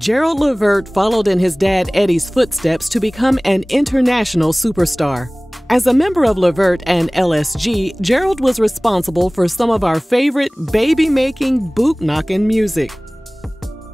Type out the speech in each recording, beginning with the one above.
Gerald Levert followed in his dad Eddie's footsteps to become an international superstar. As a member of Levert and LSG, Gerald was responsible for some of our favorite baby making, boot knocking music.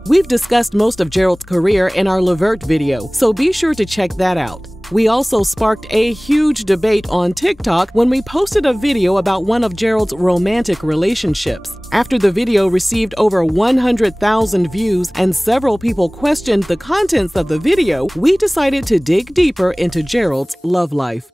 We've discussed most of Gerald's career in our Levert video, so be sure to check that out. We also sparked a huge debate on TikTok when we posted a video about one of Gerald's romantic relationships. After the video received over 100,000 views and several people questioned the contents of the video, we decided to dig deeper into Gerald's love life.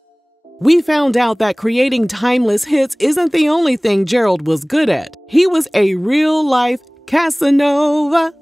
We found out that creating timeless hits isn't the only thing Gerald was good at. He was a real life Casanova.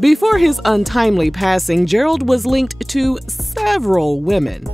Before his untimely passing, Gerald was linked to several women.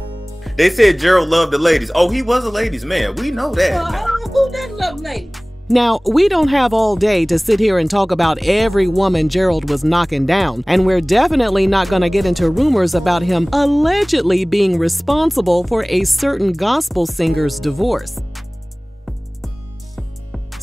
They said Gerald loved the ladies. Oh, he was a ladies' man. We know that. Well, who doesn't love ladies? Now, we don't have all day to sit here and talk about every woman Gerald was knocking down, and we're definitely not going to get into rumors about him allegedly being responsible for a certain gospel singer's divorce.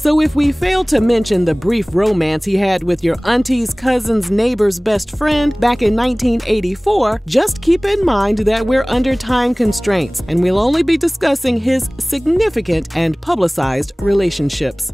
So, if we fail to mention the brief romance he had with your auntie's cousin's neighbor's best friend back in 1984, just keep in mind that we're under time constraints and we'll only be discussing his significant and publicized relationships.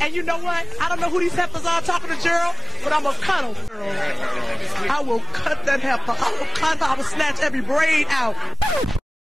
And you know what? I don't know who these heifers are talking to Gerald, but I'm cut them. I will cut that heifer. I will cut her. I will snatch every braid out.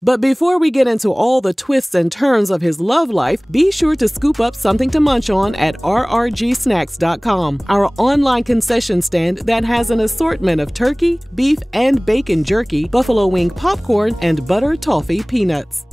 But before we get into all the twists and turns of his love life, be sure to scoop up something to munch on at rrgsnacks.com, our online concession stand that has an assortment of turkey, beef, and bacon jerky, buffalo wing popcorn, and butter toffee peanuts.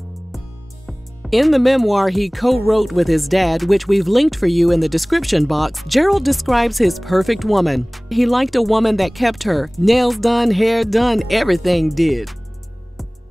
In the memoir he co wrote with his dad, which we've linked for you in the description box, Gerald describes his perfect woman. He liked a woman that kept her nails done, hair done, everything did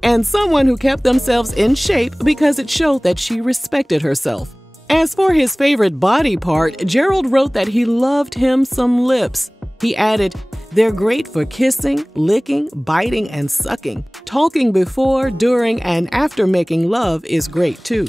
and someone who kept themselves in shape because it showed that she respected herself. As for his favorite body part, Gerald wrote that he loved him some lips. He added, They're great for kissing, licking, biting, and sucking. Talking before, during, and after making love is great too.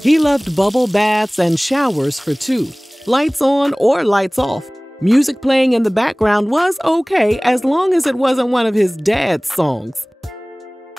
He loved bubble baths and showers for two, lights on or lights off. Music playing in the background was okay as long as it wasn't one of his dad's songs.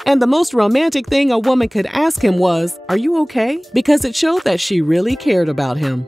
And the most romantic thing a woman could ask him was, Are you okay? Because it showed that she really cared about him.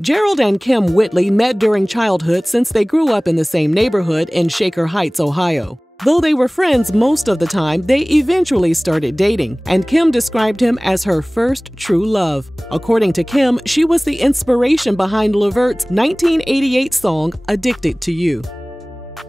Gerald and Kym Whitley met during childhood since they grew up in the same neighborhood in Shaker Heights, Ohio. Though they were friends most of the time, they eventually started dating, and Kym described him as her first true love. According to Kym, she was the inspiration behind Levert's 1988 song Addicted to You.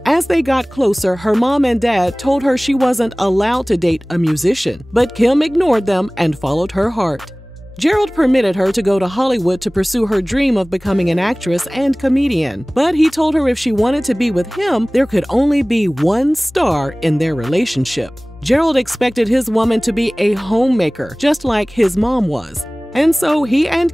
As they got closer, her mom and dad told her she wasn't allowed to date a musician, but Kym ignored them and followed her heart. Gerald permitted her to go to Hollywood to pursue her dream of becoming an actress and comedian, but he told her if she wanted to be with him, there could only be one star in their relationship. Gerald expected his woman to be a homemaker, just like his mom was. And so he and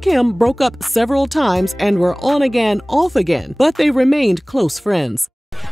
Kym broke up several times and were on again, off again, but they remained close friends.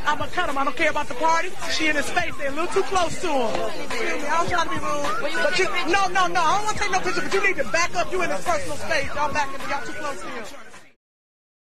I'm gonna cut him. I don't care about the party. She in his face. They're a little too close to him. Excuse me. I don't try to be rude. But you, no, no, no. I don't want to take no picture. But you need to back up. You in his personal space. Y'all back up. Y'all too close to him.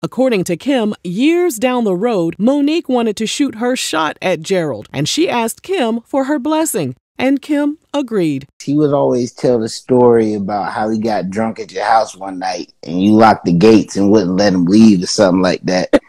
According to Kym, years down the road, Mo'Nique wanted to shoot her shot at Gerald, and she asked Kym for her blessing. And Kym agreed. He would always tell the story about how he got drunk at your house one night and you locked the gates and wouldn't let him leave or something like that.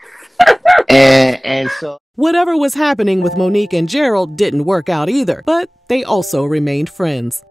And and so Whatever was happening with Mo'Nique and Gerald didn't work out either, but they also remained friends.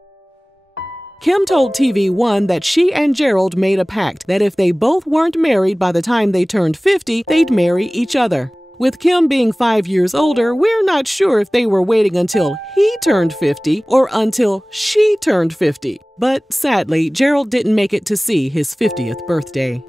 Kym told TV One that she and Gerald made a pact that if they both weren't married by the time they turned 50, they'd marry each other. With Kym being five years older, we're not sure if they were waiting until he turned 50 or until she turned 50. But sadly, Gerald didn't make it to see his 50th birthday.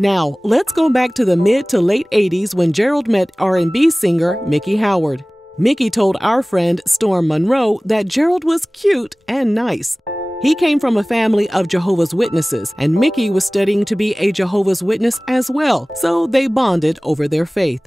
Now, let's go back to the mid to late 80s when Gerald met R&B singer Miki Howard. Miki told our friend Storm Monroe that Gerald was cute and nice. He came from a family of Jehovah's Witnesses, and Miki was studying to be a Jehovah's Witness as well, so they bonded over their faith.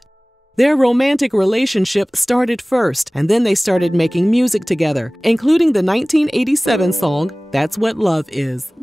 Their romantic relationship started first, and then they started making music together, including the 1987 song That's What Love Is.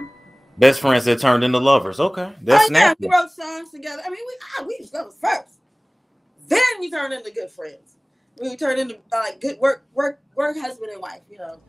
Best friends that turned into lovers. Okay, that's oh, yeah, natural. we wrote songs together. I mean, we ah, we was first. Then we turned into good friends. We turned into like good work, work, work husband and wife. You know.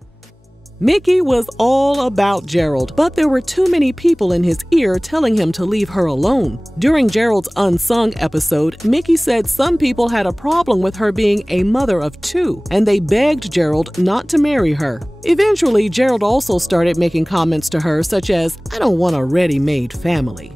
Miki was all about Gerald, but there were too many people in his ear telling him to leave her alone. During Gerald's Unsung episode, Miki said some people had a problem with her being a mother of two, and they begged Gerald not to marry her. Eventually, Gerald also started making comments to her, such as, I don't want a ready made family.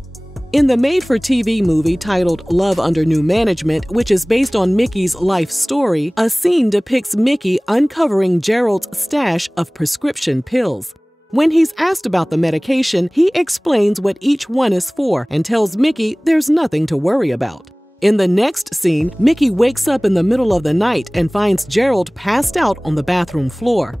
In the made for TV movie titled Love Under New Management, which is based on Miki's life story, a scene depicts Miki uncovering Gerald's stash of prescription pills. When he's asked about the medication, he explains what each one is for and tells Miki there's nothing to worry about. In the next scene, Miki wakes up in the middle of the night and finds Gerald passed out on the bathroom floor.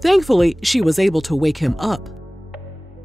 Thankfully, she was able to wake him up.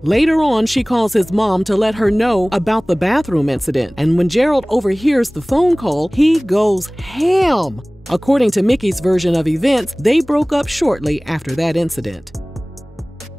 Later on, she calls his mom to let her know about the bathroom incident, and when Gerald overhears the phone call, he goes ham. According to Miki's version of events, they broke up shortly after that incident.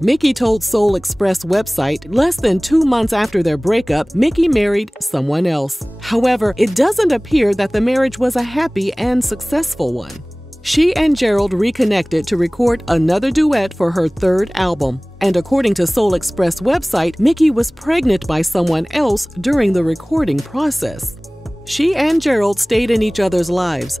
Miki told Soul Express website less than two months after their breakup, Miki married someone else. However, it doesn't appear that the marriage was a happy and successful one. She and Gerald reconnected to record another duet for her third album. And according to Soul Express website, Miki was pregnant by someone else during the recording process. She and Gerald stayed in each other's lives.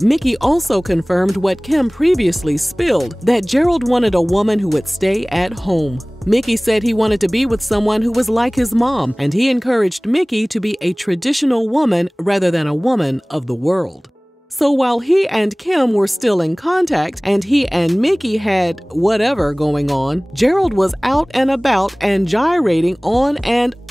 Miki also confirmed what Kym previously spilled that Gerald wanted a woman who would stay at home. Miki said he wanted to be with someone who was like his mom, and he encouraged Miki to be a traditional woman rather than a woman of the world. So while he and Kym were still in contact and he and Miki had whatever going on, Gerald was out and about and gyrating on and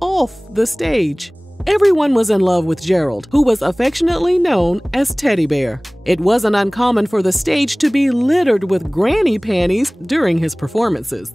off the stage. Everyone was in love with Gerald, who was affectionately known as Teddy Bear. It wasn't uncommon for the stage to be littered with granny panties during his performances.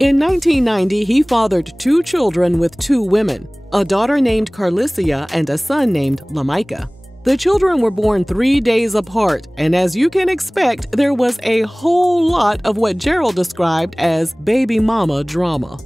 In 1990, he fathered two children with two women, a daughter named Carlissia and a son named Lamika. The children were born three days apart, and as you can expect, there was a whole lot of what Gerald described as baby mama drama.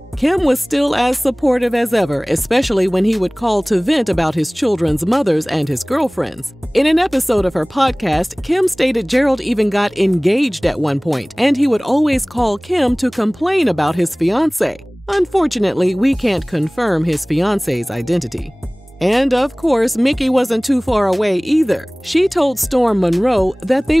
Kym was still as supportive as ever, especially when he would call to vent about his children's mothers and his girlfriends. In an episode of her podcast, Kym stated Gerald even got engaged at one point, and he would always call Kym to complain about his fiance. Unfortunately, we can't confirm his fiance's identity. And of course, Miki wasn't too far away either. She told Storm Monroe that they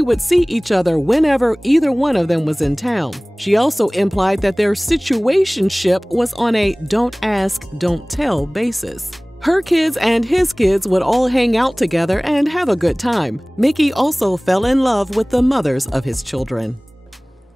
would see each other whenever either one of them was in town. She also implied that their situationship was on a don't ask, don't tell basis. Her kids and his kids would all hang out together and have a good time. Miki also fell in love with the mothers of his children.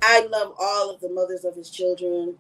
I love all of the mothers of his children.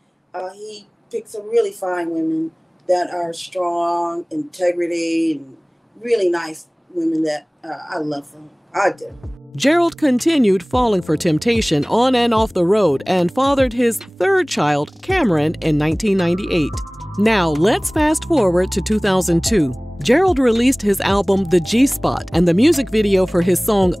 Uh, he picked some really fine women that are strong, integrity, and really nice women that uh, I love them. I do. Gerald continued falling for temptation on and off the road and fathered his third child, Cameron, in 1998. Now, let's fast forward to 2002. Gerald released his album The G Spot, and the music video for his song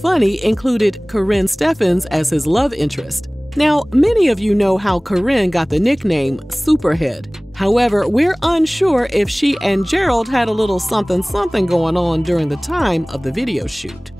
Funny included Karrine Steffans as his love interest. Now, many of you know how Karrine got the nickname Superhead. However, we're unsure if she and Gerald had a little something something going on during the time of the video shoot.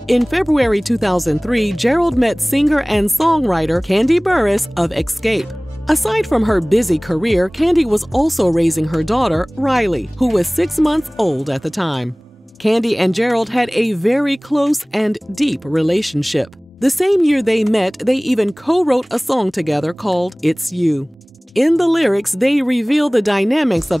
In February 2003, Gerald met singer and songwriter Kandi Burruss of Xscape. Aside from her busy career, Kandi was also raising her daughter, Riley, who was six months old at the time. Kandi and Gerald had a very close and deep relationship. The same year they met, they even co wrote a song together called It's You. In the lyrics, they reveal the dynamics of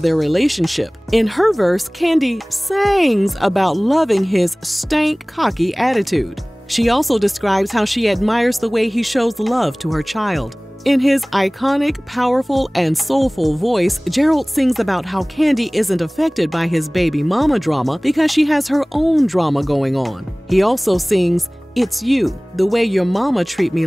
their relationship. In her verse, Kandi sings about loving his stank, cocky attitude. She also describes how she admires the way he shows love to her child. In his iconic, powerful, and soulful voice, Gerald sings about how Kandi isn't affected by his baby mama drama because she has her own drama going on. He also sings, it's you, the way your mama treat me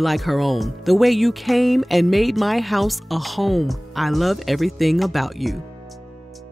like her own, the way you came and made my house a home. I love everything about you.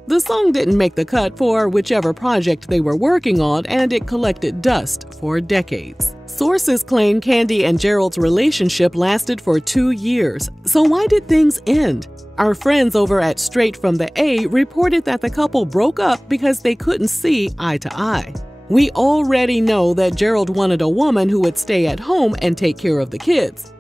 The song didn't make the cut for whichever project they were working on, and it collected dust for decades. Sources claim Kandi and Gerald's relationship lasted for two years. So why did things end? Our friends over at Straight from the A reported that the couple broke up because they couldn't see eye to eye. We already know that Gerald wanted a woman who would stay at home and take care of the kids.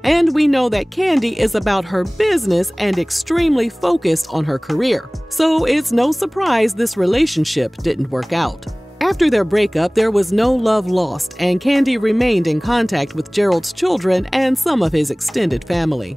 And we know that Kandi is about her business and extremely focused on her career. So it's no surprise this relationship didn't work out. After their breakup, there was no love lost, and Kandi remained in contact with Gerald's children and some of his extended family.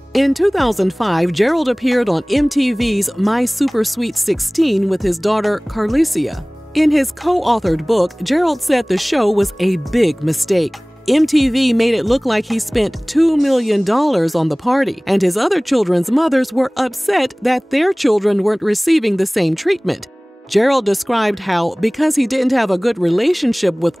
In 2005, Gerald appeared on MTV's My Super Sweet 16 with his daughter Carlissia. In his co authored book, Gerald said the show was a big mistake. MTV made it look like he spent $2 million on the party, and his other children's mothers were upset that their children weren't receiving the same treatment. Gerald described how, because he didn't have a good relationship with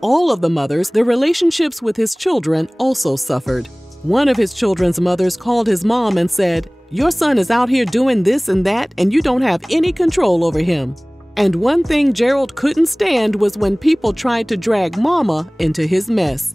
all of the mothers, the relationships with his children also suffered. One of his children's mothers called his mom and said, Your son is out here doing this and that, and you don't have any control over him. And one thing Gerald couldn't stand was when people tried to drag Mama into his mess.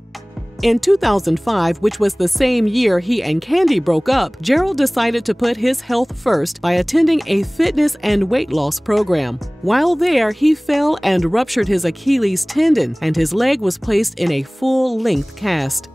In 2005, which was the same year he and Kandi broke up, Gerald decided to put his health first by attending a fitness and weight loss program. While there, he fell and ruptured his Achilles tendon, and his leg was placed in a full length cast.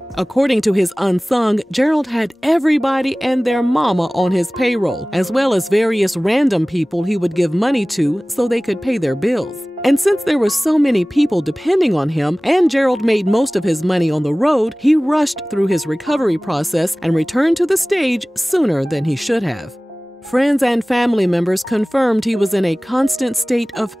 According to his unsung, Gerald had everybody and their mama on his payroll, as well as various random people he would give money to so they could pay their bills. And since there were so many people depending on him, and Gerald made most of his money on the road, he rushed through his recovery process and returned to the stage sooner than he should have. Friends and family members confirmed he was in a constant state of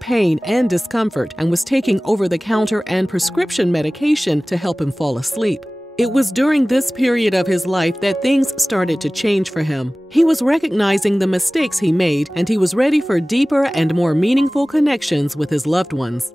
pain and discomfort and was taking over the counter and prescription medication to help him fall asleep. It was during this period of his life that things started to change for him. He was recognizing the mistakes he made, and he was ready for deeper and more meaningful connections with his loved ones.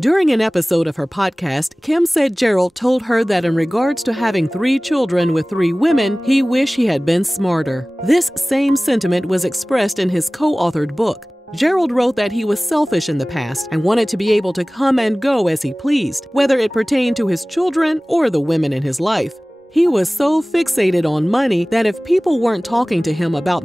During an episode of her podcast, Kym said Gerald told her that in regards to having three children with three women, he wished he had been smarter. This same sentiment was expressed in his co authored book. Gerald wrote that he was selfish in the past and wanted to be able to come and go as he pleased, whether it pertained to his children or the women in his life. He was so fixated on money that if people weren't talking to him about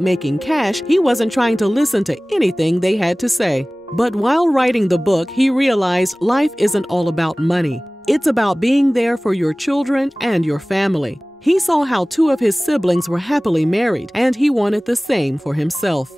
making cash, he wasn't trying to listen to anything they had to say. But while writing the book, he realized life isn't all about money. It's about being there for your children and your family. He saw how two of his siblings were happily married, and he wanted the same for himself.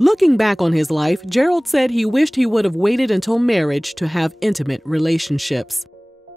Looking back on his life, Gerald said he wished he would have waited until marriage to have intimate relationships.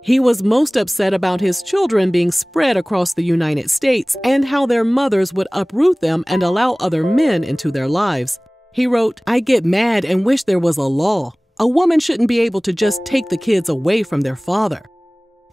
He was most upset about his children being spread across the United States and how their mothers would uproot them and allow other men into their lives. He wrote, I get mad and wish there was a law. A woman shouldn't be able to just take the kids away from their father.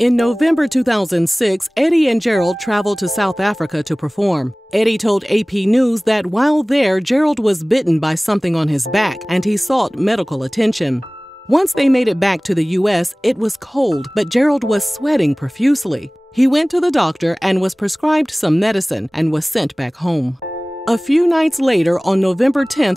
In November 2006, Eddie and Gerald traveled to South Africa to perform. Eddie told AP News that while there, Gerald was bitten by something on his back and he sought medical attention. Once they made it back to the U.S., it was cold, but Gerald was sweating profusely. He went to the doctor and was prescribed some medicine and was sent back home. A few nights later, on November 10,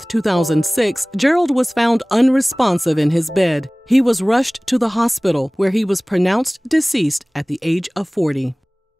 2006, Gerald was found unresponsive in his bed. He was rushed to the hospital, where he was pronounced deceased at the age of 40.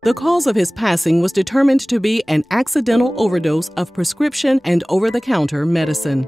The cause of his passing was determined to be an accidental overdose of prescription and over the counter medicine.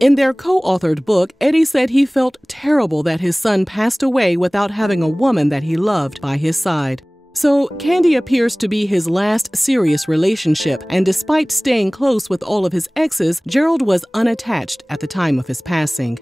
In their co authored book, Eddie said he felt terrible that his son passed away without having a woman that he loved by his side. So, Kandi appears to be his last serious relationship, and despite staying close with all of his exes, Gerald was unattached at the time of his passing.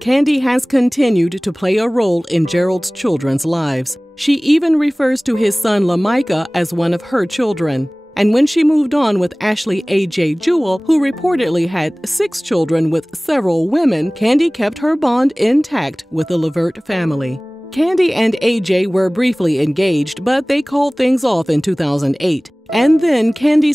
Kandi has continued to play a role in Gerald's children's lives. She even refers to his son Lamicah as one of her children. And when she moved on with Ashley A.J. Jewell, who reportedly had six children with several women, Kandi kept her bond intact with the Levert family. Kandi and AJ were briefly engaged, but they called things off in 2008. And then Kandi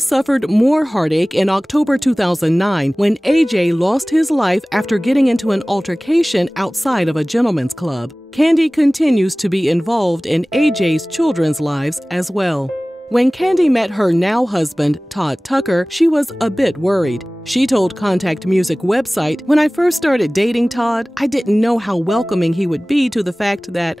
suffered more heartache in October 2009 when AJ lost his life after getting into an altercation outside of a gentleman's club. Kandi continues to be involved in AJ's children's lives as well. When Kandi met her now husband, Todd Tucker, she was a bit worried. She told Contact Music website, When I first started dating Todd, I didn't know how welcoming he would be to the fact that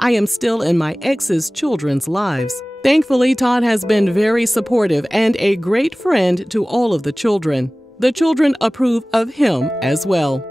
I am still in my ex's children's lives. Thankfully, Todd has been very supportive and a great friend to all of the children. The children approve of him as well.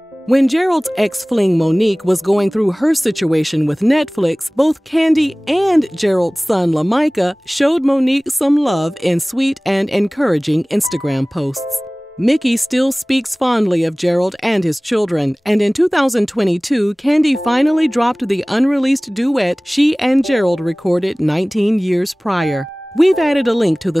When Gerald's ex fling Mo'Nique was going through her situation with Netflix, both Kandi and Gerald's son Lamicah showed Mo'Nique some love in sweet and encouraging Instagram posts. Miki still speaks fondly of Gerald and his children, and in 2022, Kandi finally dropped the unreleased duet she and Gerald recorded 19 years prior. We've added a link to the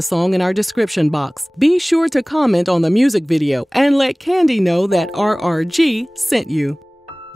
song in our description box. Be sure to comment on the music video and let Kandi know that RRG sent you.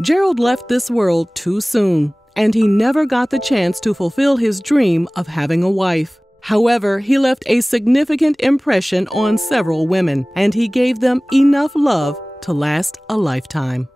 Gerald left this world too soon, and he never got the chance to fulfill his dream of having a wife. However, he left a significant impression on several women, and he gave them enough love to last a lifetime.